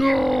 No!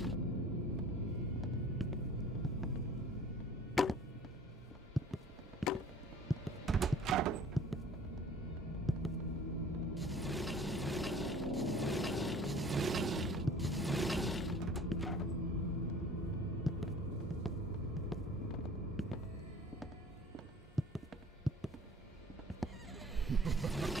Ha ha ha!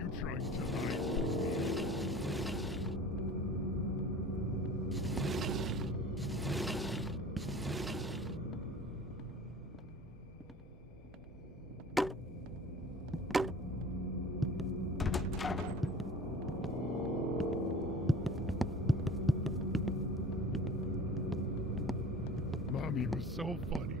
So funny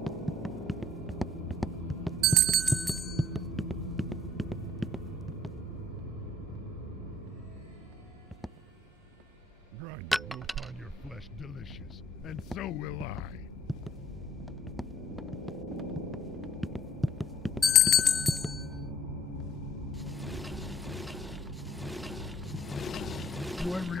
I real...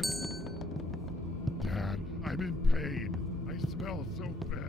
Dad, I'm in pain. I smell so bad.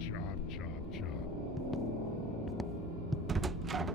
chop, chop, chop, chop.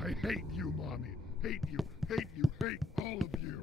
I hate you, mommy. Hate you, hate you, hate all of you.